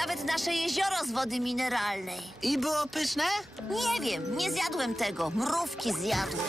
Nawet nasze jezioro z wody mineralnej. I było pyszne? Nie wiem, nie zjadłem tego. Mrówki zjadły.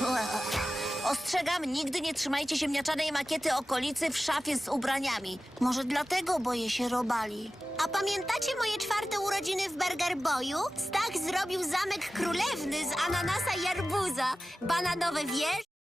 Ostrzegam, nigdy nie trzymajcie ziemniaczanej makiety okolicy w szafie z ubraniami. Może dlatego boję się robali. A pamiętacie moje czwarte urodziny w Burger Boyu? Stach zrobił zamek królewny z ananasa i arbuza. Bananowe wieże.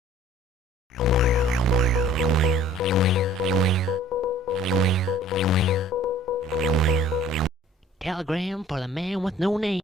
Telegram for the man with no name.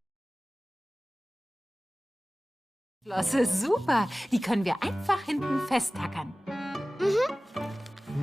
Flosse, super. Die können wir einfach hinten festtackern.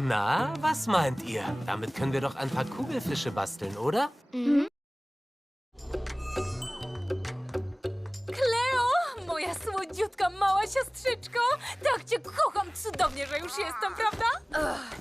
Na, was meint ihr? Damit können wir doch ein paar Kugelfische basteln, oder? Kleo, moja słodziutka mała siostrzyczko. Tak cię kocham cudownie, że już jestem, prawda? Ugh,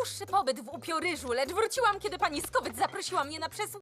dłuższy pobyt w upioryżu, lecz wróciłam, kiedy pani Skowyt zaprosiła mnie na przesłuchanie.